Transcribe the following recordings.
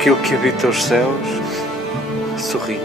aquele que habita os céus sorri.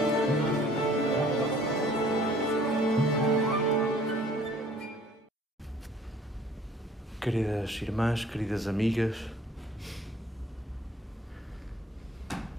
Queridas irmãs, queridas amigas,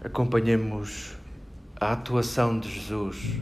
acompanhemos a atuação de Jesus.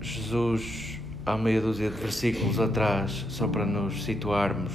Jesus, há meia dúzia de versículos atrás, só para nos situarmos,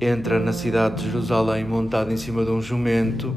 entra na cidade de Jerusalém montado em cima de um jumento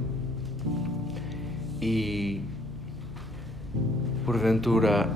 e, porventura,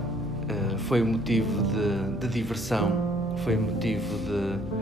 eh, foi motivo de, de diversão, foi motivo de.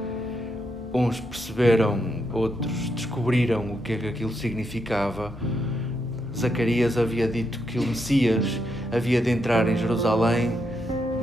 Uns perceberam, outros descobriram o que é que aquilo significava. Zacarias havia dito que o Messias havia de entrar em Jerusalém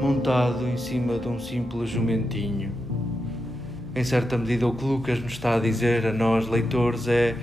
montado em cima de um simples jumentinho em certa medida, o que Lucas nos está a dizer a nós, leitores, é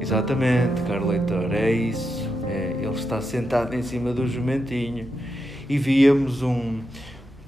exatamente, caro leitor, é isso. É, ele está sentado em cima do jumentinho e víamos um,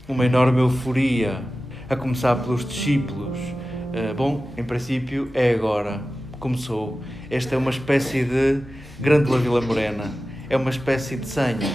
uma enorme euforia, a começar pelos discípulos. Uh, bom, em princípio, é agora. Começou. Esta é uma espécie de Grande Vila Morena. É uma espécie de senha.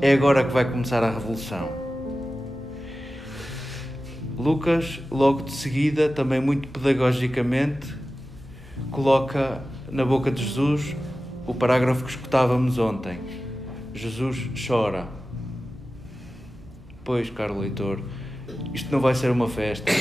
É agora que vai começar a revolução. Lucas, logo de seguida, também muito pedagogicamente, coloca na boca de Jesus o parágrafo que escutávamos ontem. Jesus chora. Pois, caro leitor, isto não vai ser uma festa.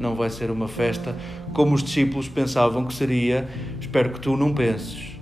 Não vai ser uma festa como os discípulos pensavam que seria. Espero que tu não penses.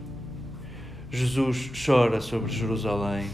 Jesus chora sobre Jerusalém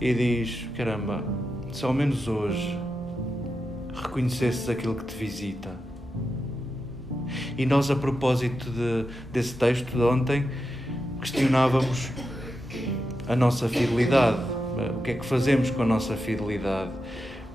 e diz: Caramba, só menos hoje reconhecesses aquilo que te visita. E nós, a propósito de, desse texto de ontem, questionávamos a nossa fidelidade. O que é que fazemos com a nossa fidelidade?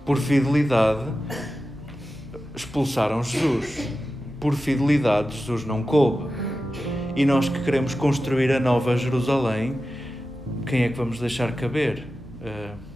Por fidelidade, expulsaram Jesus. Por fidelidade, Jesus não coube. E nós que queremos construir a nova Jerusalém, quem é que vamos deixar caber? Uh,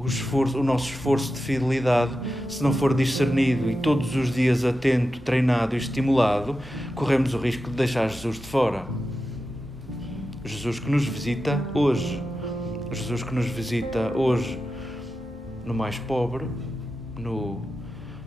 o, esforço, o nosso esforço de fidelidade, se não for discernido e todos os dias atento, treinado e estimulado, corremos o risco de deixar Jesus de fora. Jesus que nos visita hoje. Jesus que nos visita hoje no mais pobre, no,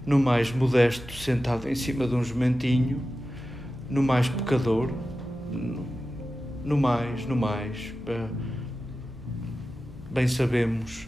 no mais modesto, sentado em cima de um jumentinho, no mais pecador, no, no mais, no mais. Eh, bem sabemos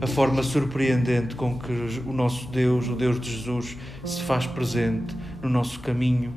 a forma surpreendente com que o nosso Deus, o Deus de Jesus, se faz presente no nosso caminho.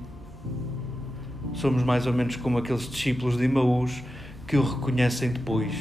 Somos mais ou menos como aqueles discípulos de Imaús que o reconhecem depois.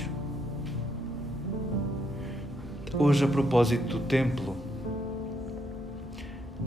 Hoje, a propósito do templo,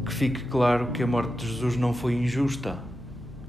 que fique claro que a morte de Jesus não foi injusta.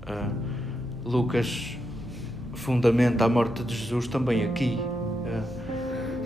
Uh, Lucas fundamenta a morte de Jesus também aqui.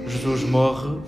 Jesus morre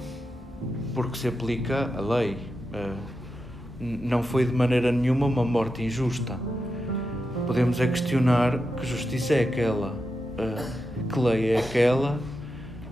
porque se aplica a lei. Eh, não foi de maneira nenhuma uma morte injusta. Podemos é questionar que justiça é aquela, eh, que lei é aquela,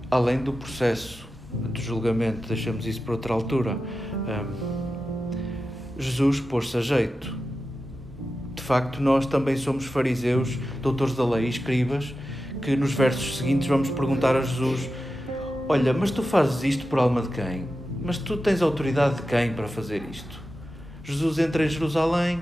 além do processo de julgamento. Deixamos isso para outra altura. Eh, Jesus pôs-se a jeito. De facto, nós também somos fariseus, doutores da lei e escribas, que nos versos seguintes vamos perguntar a Jesus Olha, mas tu fazes isto por alma de quem? Mas tu tens autoridade de quem para fazer isto? Jesus entra em Jerusalém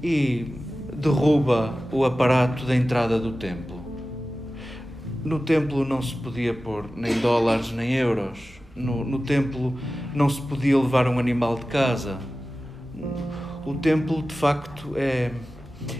e derruba o aparato da entrada do templo. No templo não se podia pôr nem dólares nem euros. No, no templo não se podia levar um animal de casa. O templo, de facto, é,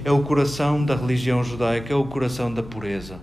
é o coração da religião judaica, é o coração da pureza.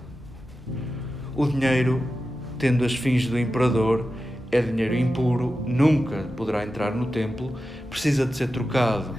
O dinheiro tendo as fins do imperador, é dinheiro impuro, nunca poderá entrar no templo, precisa de ser trocado.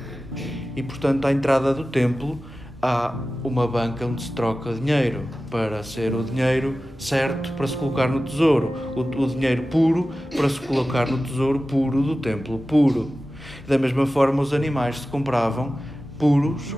E, portanto, à entrada do templo há uma banca onde se troca dinheiro para ser o dinheiro certo para se colocar no tesouro, o, o dinheiro puro para se colocar no tesouro puro do templo puro. Da mesma forma, os animais se compravam puros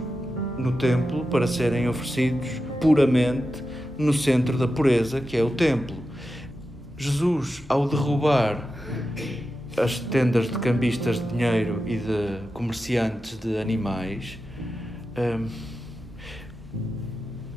no templo para serem oferecidos puramente no centro da pureza, que é o templo. Jesus, ao derrubar as tendas de cambistas de dinheiro e de comerciantes de animais, um,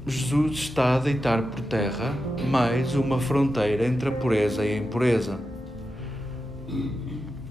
Jesus está a deitar por terra mais uma fronteira entre a pureza e a impureza.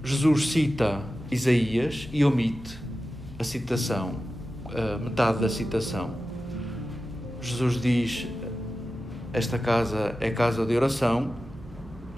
Jesus cita Isaías e omite a citação, a metade da citação. Jesus diz: Esta casa é casa de oração.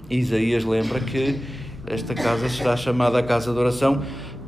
Isaías lembra que esta casa será chamada a casa de oração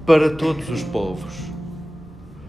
para todos os povos.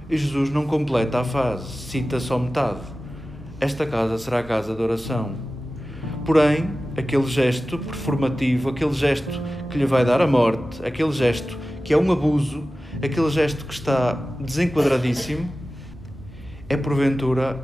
E Jesus não completa a frase, cita só metade. Esta casa será a casa de oração. Porém, aquele gesto performativo, aquele gesto que lhe vai dar a morte, aquele gesto que é um abuso, aquele gesto que está desenquadradíssimo, é porventura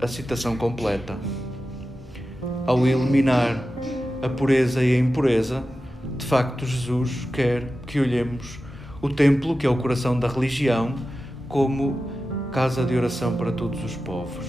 a citação completa. Ao eliminar a pureza e a impureza, de facto, Jesus quer que olhemos o templo, que é o coração da religião, como casa de oração para todos os povos.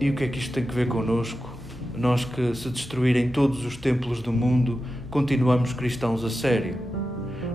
E o que é que isto tem a ver connosco? Nós que, se destruírem todos os templos do mundo, continuamos cristãos a sério.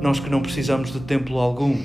Nós que não precisamos de templo algum.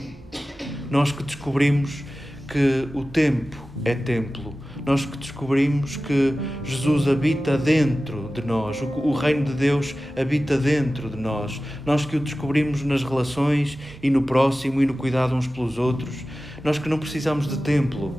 Nós que descobrimos que o tempo é templo. Nós que descobrimos que Jesus habita dentro de nós, o reino de Deus habita dentro de nós. Nós que o descobrimos nas relações e no próximo e no cuidado uns pelos outros. Nós que não precisamos de templo.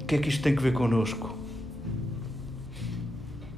O que é que isto tem a ver connosco?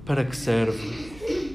Para que serve?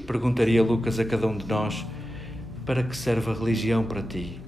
Perguntaria Lucas a cada um de nós. Para que serve a religião para ti?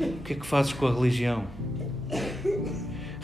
O que é que fazes com a religião?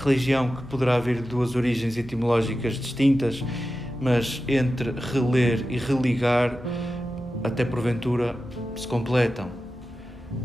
Religião que poderá haver duas origens etimológicas distintas, mas entre reler e religar, até porventura se completam.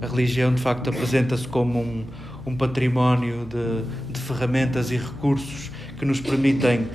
A religião, de facto, apresenta-se como um, um património de, de ferramentas e recursos que nos permitem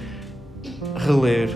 reler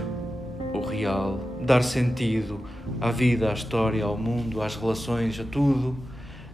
o real, dar sentido à vida, à história, ao mundo, às relações, a tudo.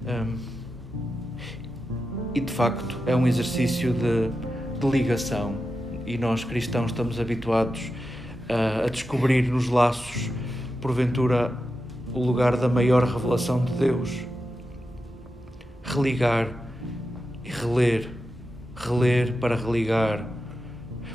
Um, e de facto é um exercício de, de ligação, e nós cristãos estamos habituados a, a descobrir nos laços, porventura, o lugar da maior revelação de Deus. Religar e reler, reler para religar.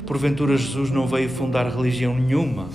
Porventura, Jesus não veio fundar religião nenhuma,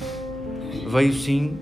veio sim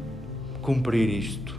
cumprir isto.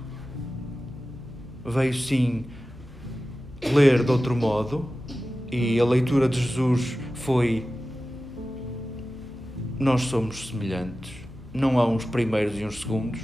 Veio sim ler de outro modo, e a leitura de Jesus foi: Nós somos semelhantes, não há uns primeiros e uns segundos,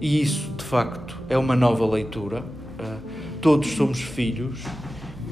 e isso de facto é uma nova leitura. Ah, todos somos filhos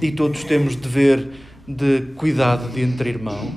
e todos temos dever de cuidado de entre irmãos,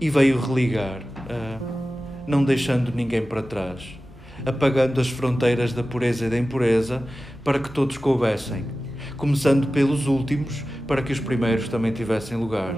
e veio religar, ah, não deixando ninguém para trás apagando as fronteiras da pureza e da impureza, para que todos coubessem, começando pelos últimos, para que os primeiros também tivessem lugar.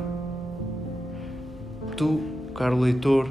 Tu, caro leitor,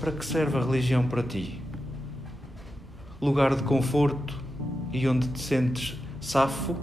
para que serve a religião para ti? Lugar de conforto e onde te sentes safo,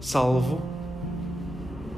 salvo?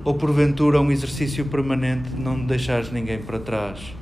Ou porventura um exercício permanente de não deixares ninguém para trás?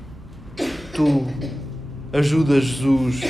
Tu ajudas Jesus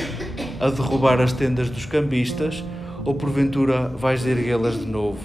a derrubar as tendas dos cambistas ou porventura vais erguê-las de novo?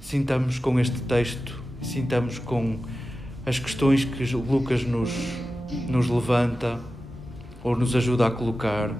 Sintamos com este texto, sintamos com as questões que Lucas nos, nos levanta ou nos ajuda a colocar,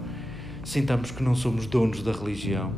sintamos que não somos donos da religião,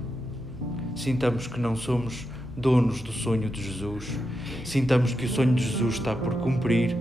sintamos que não somos donos do sonho de Jesus, sintamos que o sonho de Jesus está por cumprir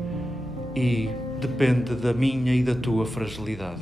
e depende da minha e da tua fragilidade.